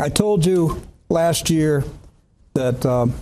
I told you last year that um,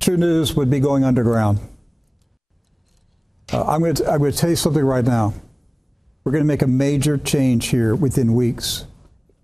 TruNews would be going underground. Uh, I'm going to I'm going to tell you something right now. We're going to make a major change here within weeks,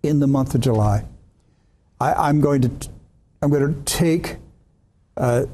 in the month of July. I, am going to I'm going to take uh,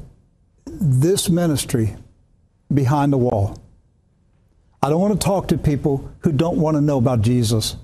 this ministry behind the wall. I don't want to talk to people who don't want to know about Jesus.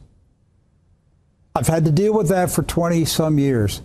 I've had to deal with that for 20 some years.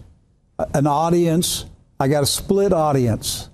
An audience, I got a split audience.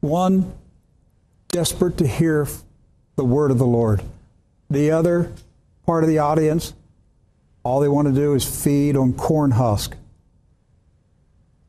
One desperate to hear the word of the Lord. The other part of the audience, all they want to do is feed on corn husk.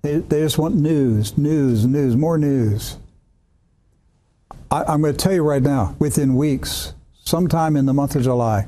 They, they just want news, news, news, more news. I, I'm going to tell you right now, within weeks, sometime in the month of July,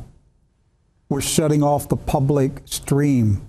we're shutting off the public stream.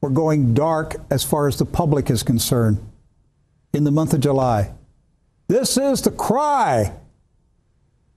We're going dark as far as the public is concerned in the month of July. This is the cry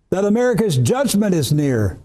that America's judgment is near.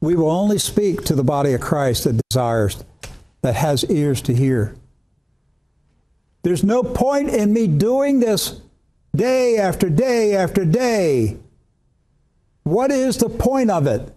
We will only speak to the body of Christ that desires, that has ears to hear. There's no point in me doing this day after day after day. What is the point of it?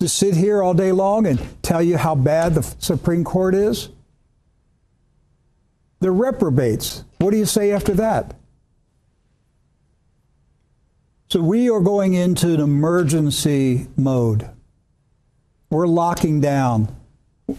To sit here all day long and tell you how bad the Supreme Court is? The reprobates. What do you say after that? So we are going into an emergency mode. We're locking down.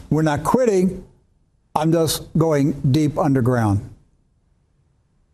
We're not quitting. I'm just going deep underground.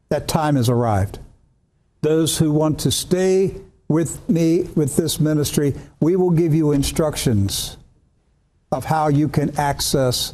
That time has arrived. Those who want to stay with me with this ministry, we will give you instructions of how you can access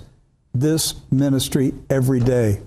this ministry every day.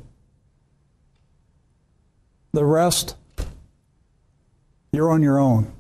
The rest, you're on your own.